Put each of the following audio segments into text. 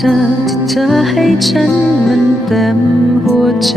ธอที่เธอให้ฉันมันเต็มหัวใจ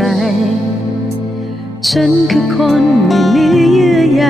ฉันคือคนไม่มีเยื่อใย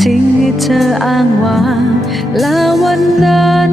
ทิ้งให้เธออ้างว้างและวันนั้น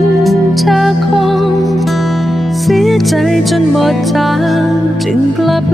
เธอคง เสียใจจนหมดทางจึงกลับ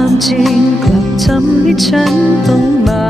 ความจริงกลับทำให้ฉันต้องมา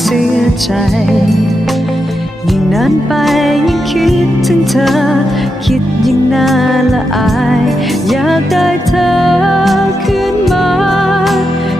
เสียใจ ยิ่งนานไปยิ่งคิดถึงเธอ คิดยิ่งน่าละอาย อยากได้เธอขึ้นมา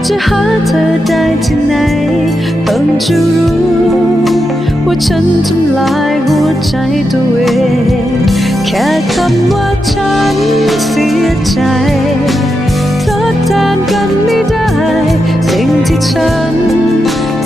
จะหาเธอได้ที่ไหนเพิ่งจะรู้ ว่าฉันทำลายหัวใจตัวเอง แค่คำว่าฉันเสียใจ ที่ฉัน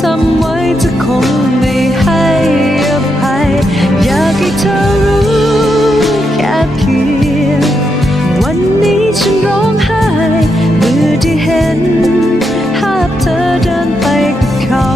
ทำไว้จะคงไม่ให้อภัย อยากให้เธอรู้แค่เพียงวันนี้ฉันร้องไห้เมื่อที่เห็นภาพเธอเดินไปกับเขา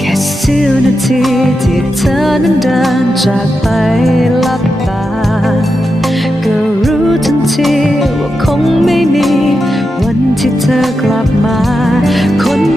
แค่เสี้ยวนาทีที่เธอนั้นเดินจากไป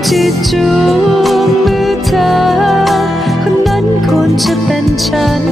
ที่จูงมือเธอ คนนั้นควรจะเป็นฉัน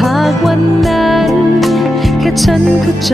หากวันนั้น แค่ฉันเข้าใจ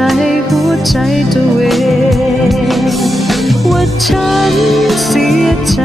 หัวใจตัวเอง ว่าฉันเสียใจ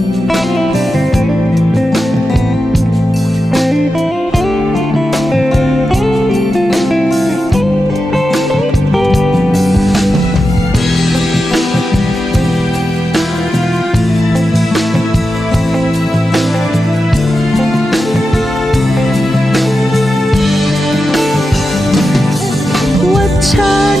ฉัน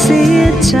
เสียใจ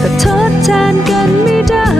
แต่ทดแทนกันไม่ได้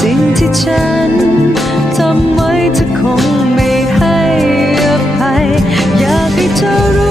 สิ่งที่ฉันทำไว้เธอคงไม่ให้อภัยอยากให้เธอรู้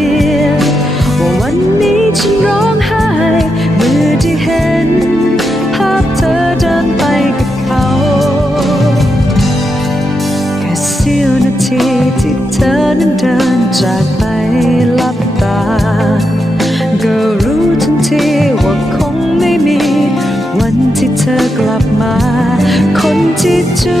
ที่จู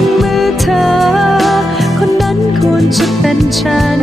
งมือเธอ คนนั้นควรจะเป็นฉัน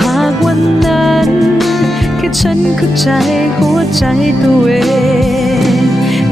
หากวันนั้นแค่ฉันเข้าใจหัวใจตัวเอง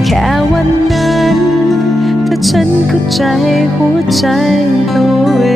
แค่วันนั้น ถ้าฉันเข้าใจหัวใจตัวเอ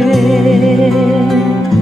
ง